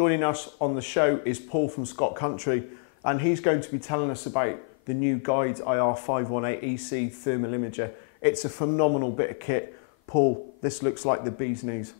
Joining us on the show is Paul from Scott Country, and he's going to be telling us about the new Guide IR 518 EC thermal imager. It's a phenomenal bit of kit. Paul, this looks like the bee's knees.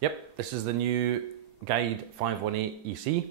Yep, this is the new Guide 518 EC.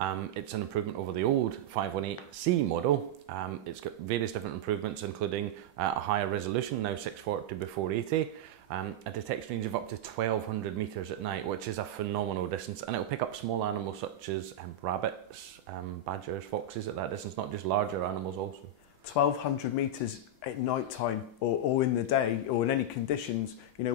Um, it's an improvement over the old 518C model. Um, it's got various different improvements, including uh, a higher resolution, now 640 by 480, um, a detection range of up to 1200 metres at night, which is a phenomenal distance, and it'll pick up small animals such as um, rabbits, um, badgers, foxes at that distance, not just larger animals also. 1200 metres at night time or, or in the day or in any conditions. You know,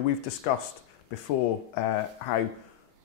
we've discussed before uh, how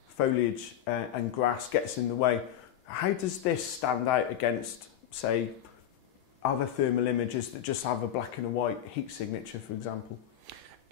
foliage uh, and grass gets in the way how does this stand out against, say, other thermal images that just have a black and a white heat signature, for example?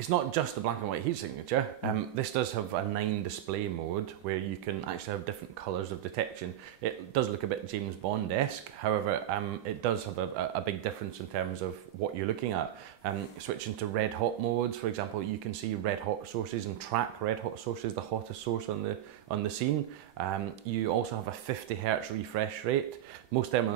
It's not just the black and white heat signature. Um, this does have a nine display mode where you can actually have different colours of detection. It does look a bit James Bond-esque, however, um, it does have a, a, big difference in terms of what you're looking at. Um, switching to red hot modes, for example, you can see red hot sources and track red hot sources, the hottest source on the on the scene. Um, you also have a 50 hertz refresh rate. Most thermal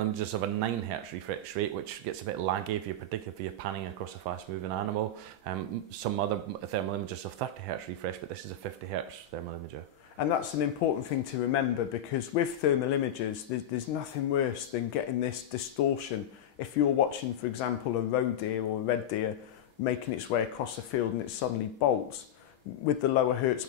images have a 9 hertz refresh rate, which gets a bit laggy if you're particularly if you're panning across a fast moving animal. Um, some other thermal images have 30 hertz refresh, but this is a 50 hertz thermal imager. And that's an important thing to remember because with thermal images, there's, there's nothing worse than getting this distortion. If you're watching, for example, a roe deer or a red deer making its way across a field and it suddenly bolts, with the lower hertz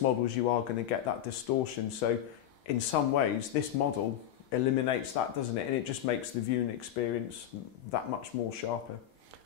models, you are going to get that distortion. So in some ways, this model eliminates that, doesn't it? And it just makes the viewing experience that much more sharper.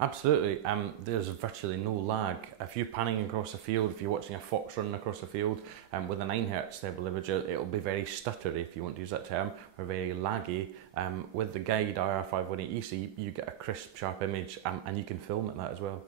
Absolutely. Um, there's virtually no lag. If you're panning across a field, if you're watching a fox running across a field um, with a 9 Hz thermal imager, it'll be very stuttery, if you want to use that term, or very laggy. Um, with the Guide IR518EC, you get a crisp, sharp image um, and you can film at that as well.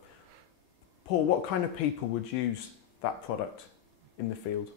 Paul, what kind of people would use that product in the field?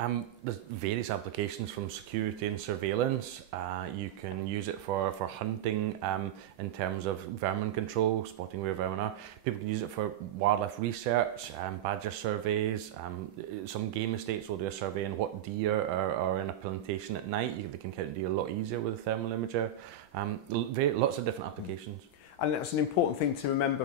Um, there's various applications from security and surveillance. Uh, you can use it for, for hunting um, in terms of vermin control, spotting where vermin are. People can use it for wildlife research, um, badger surveys. Um, some game estates will do a survey on what deer are, are in a plantation at night. You, they can count deer a lot easier with a thermal imager. Um, very, lots of different applications. And that's an important thing to remember,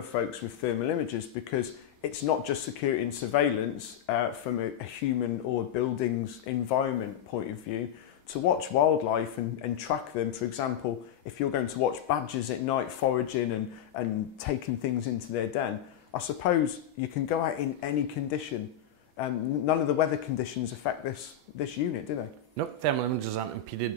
folks, with thermal imagers because it's not just security and surveillance uh, from a, a human or a building's environment point of view. To watch wildlife and, and track them, for example, if you're going to watch badgers at night foraging and, and taking things into their den, I suppose you can go out in any condition. Um, none of the weather conditions affect this, this unit, do they? Nope, thermal images aren't impeded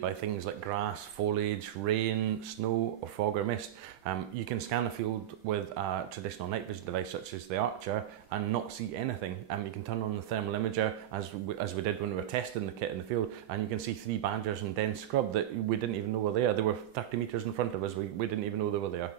by things like grass, foliage, rain, snow or fog or mist. Um, you can scan a field with a traditional night vision device such as the Archer and not see anything. Um, you can turn on the thermal imager as we, as we did when we were testing the kit in the field and you can see three badgers in dense scrub that we didn't even know were there. They were 30 metres in front of us, we, we didn't even know they were there.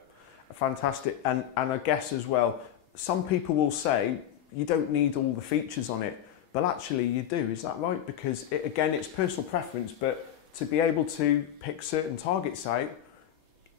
Fantastic, and, and I guess as well, some people will say you don't need all the features on it but actually you do. Is that right? Because it, again, it's personal preference, but to be able to pick certain targets out,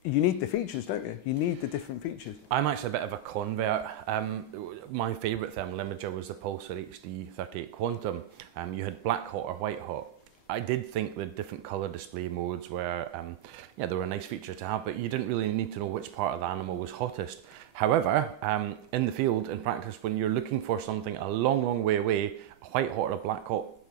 you need the features, don't you? You need the different features. I'm actually a bit of a convert. Um, my favourite thermal imager was the Pulsar HD 38 Quantum. Um, you had black hot or white hot. I did think the different colour display modes were, um, yeah, they were a nice feature to have, but you didn't really need to know which part of the animal was hottest. However, um, in the field, in practice, when you're looking for something a long, long way away, a white hot or a black hot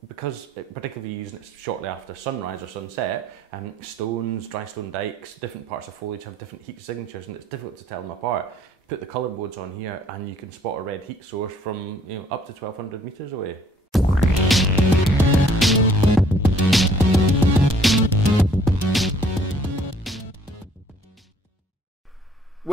because particularly using it shortly after sunrise or sunset, um, stones, dry stone dikes, different parts of foliage have different heat signatures and it's difficult to tell them apart. Put the colour modes on here and you can spot a red heat source from you know up to 1200 metres away.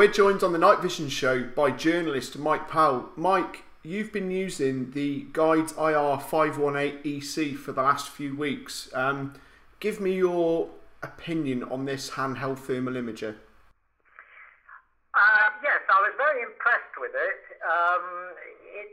We're joined on the Night Vision show by journalist Mike Powell. Mike, you've been using the Guide IR 518 EC for the last few weeks. Um, give me your opinion on this handheld thermal imager. Uh, yes, I was very impressed with it. Um, it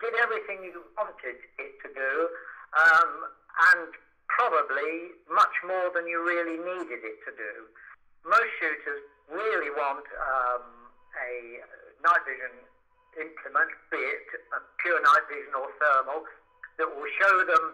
did everything you wanted it to do, um, and probably much more than you really needed it to do. Most shooters really want um, a night vision implement, be it a pure night vision or thermal, that will show them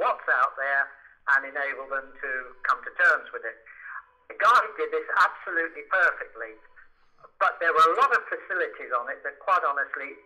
what's out there and enable them to come to terms with it. The guide did this absolutely perfectly, but there were a lot of facilities on it that, quite honestly,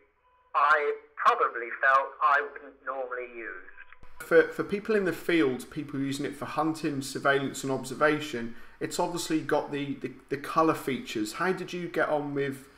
I probably felt I wouldn't normally use. For, for people in the field, people using it for hunting, surveillance, and observation, it's obviously got the, the, the colour features. How did you get on with,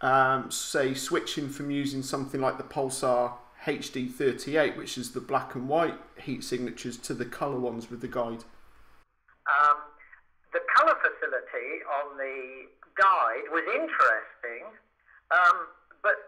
um, say, switching from using something like the Pulsar HD38, which is the black and white heat signatures, to the colour ones with the guide? Um, the colour facility on the guide was interesting, um, but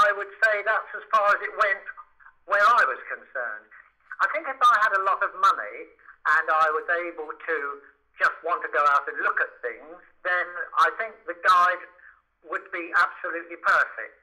I would say that's as far as it went where I was concerned. I think if I had a lot of money and I was able to just want to go out and look at things, then I think the guide would be absolutely perfect.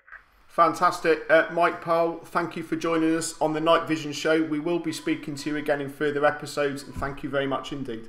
Fantastic. Uh, Mike Powell, thank you for joining us on the Night Vision Show. We will be speaking to you again in further episodes, and thank you very much indeed.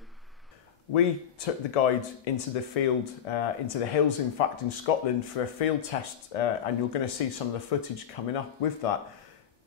We took the guide into the field, uh, into the hills, in fact, in Scotland for a field test, uh, and you're going to see some of the footage coming up with that.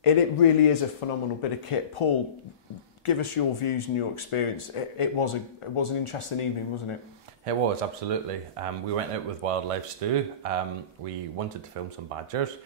It, it really is a phenomenal bit of kit. Paul, give us your views and your experience. It, it was a it was an interesting evening, wasn't it? It was absolutely. Um, we went out with Wildlife Stu. Um, we wanted to film some badgers.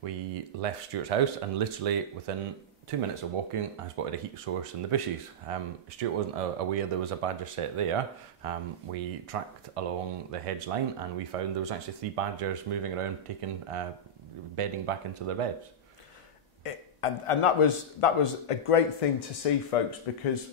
We left Stuart's house, and literally within two minutes of walking, I spotted a heat source in the bushes. Um, Stuart wasn't aware there was a badger sett there. Um, we tracked along the hedge line, and we found there was actually three badgers moving around, taking uh, bedding back into their beds and, and that was that was a great thing to see, folks, because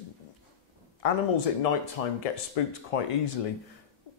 animals at night time get spooked quite easily.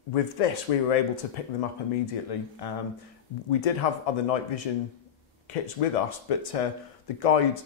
With this, we were able to pick them up immediately. Um, we did have other night vision kits with us, but uh, the guide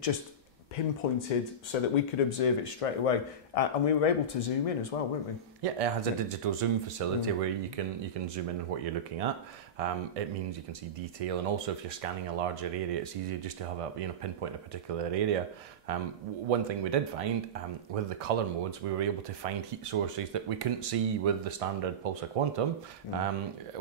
just pinpointed so that we could observe it straight away. Uh, and we were able to zoom in as well, weren't we? Yeah, it has a digital zoom facility mm. where you can you can zoom in on what you're looking at. Um, it means you can see detail, and also if you're scanning a larger area, it's easier just to have a you know pinpoint a particular area. Um, one thing we did find um, with the color modes, we were able to find heat sources that we couldn't see with the standard Pulsar Quantum. Mm. Um,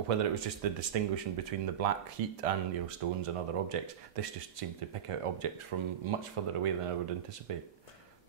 whether it was just the distinguishing between the black heat and you know stones and other objects, this just seemed to pick out objects from much further away than I would anticipate.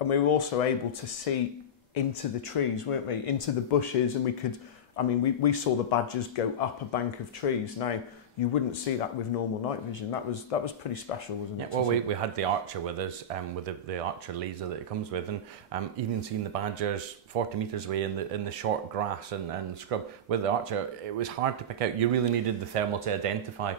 And we were also able to see into the trees, weren't we? Into the bushes, and we could I mean, we, we saw the badgers go up a bank of trees. Now, you wouldn't see that with normal night vision. That was that was pretty special, wasn't yeah, it? Well, we, we had the Archer with us, um, with the, the Archer laser that it comes with, and um, even seeing the badgers 40 metres away in the in the short grass and, and scrub with the Archer, it was hard to pick out. You really needed the thermal to identify.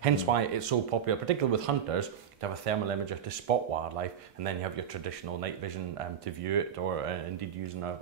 Hence mm. why it's so popular, particularly with hunters, to have a thermal imager to spot wildlife, and then you have your traditional night vision um, to view it, or uh, indeed using a,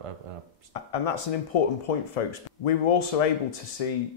a, a. And that's an important point, folks. We were also able to see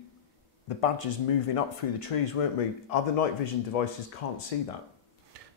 the badgers moving up through the trees, weren't we? Other night vision devices can't see that.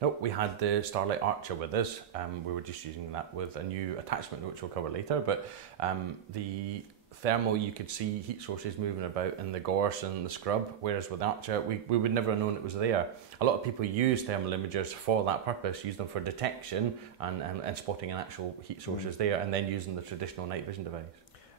No, we had the Starlight Archer with us. Um, we were just using that with a new attachment, which we'll cover later. But um, the thermal, you could see heat sources moving about in the gorse and the scrub, whereas with Archer, we, we would never have known it was there. A lot of people use thermal imagers for that purpose, use them for detection and, and, and spotting an actual heat sources mm. there, and then using the traditional night vision device.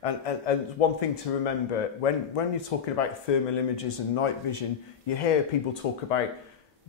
And, and, and one thing to remember, when, when you're talking about thermal images and night vision, you hear people talk about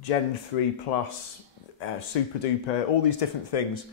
Gen 3 Plus, uh, Super Duper, all these different things.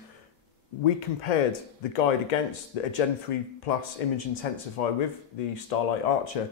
We compared the guide against a Gen 3 Plus image intensifier with the Starlight Archer,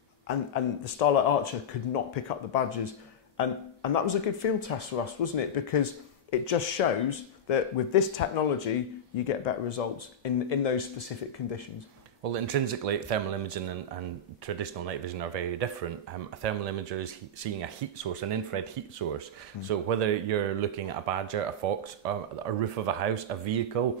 and, and the Starlight Archer could not pick up the badges. And, and that was a good field test for us, wasn't it? Because it just shows that with this technology, you get better results in, in those specific conditions. Well, intrinsically, thermal imaging and, and traditional night vision are very different. Um, a thermal imager is he- seeing a heat source, an infrared heat source. Mm. So whether you're looking at a badger, a fox, a, a roof of a house, a vehicle,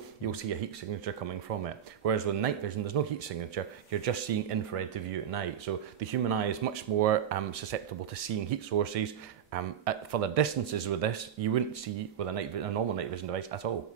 you'll see a heat signature coming from it. Whereas with night vision, there's no heat signature. You're just seeing infrared to view at night. So the human eye is much more um, susceptible to seeing heat sources. Um, at further distances with this, you wouldn't see with a, night, a normal night vision device at all.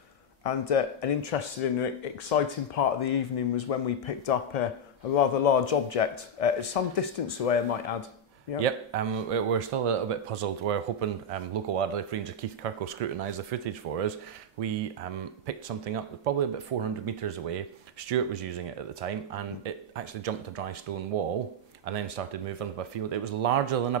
And uh, an interesting and exciting part of the evening was when we picked up a, rather large object, uh, some distance away, I might add. Yep, yep um, we're still a little bit puzzled. We're hoping um, local wildlife ranger Keith Kirk will scrutinise the footage for us. We um, picked something up probably about 400 metres away. Stuart was using it at the time and it actually jumped a dry stone wall and then started moving by field. It was larger than a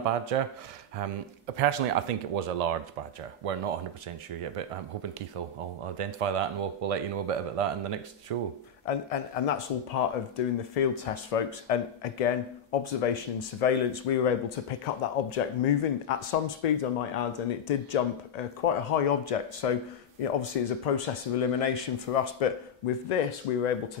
badger. Um, personally, I think it was a large badger. We're not 100% sure yet, but I'm hoping Keith will, will identify that and we'll, we'll let you know a bit about that in the next show. And, and, and that's all part of doing the field test, folks. And again, observation and surveillance, we were able to pick up that object moving at some speed, I might add, and it did jump uh, quite a high object. So, you know, obviously, it's a process of elimination for us, but with this, we were able to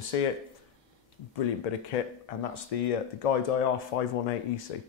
see it. Brilliant bit of kit, and that's the, uh, the Guide IR 518EC.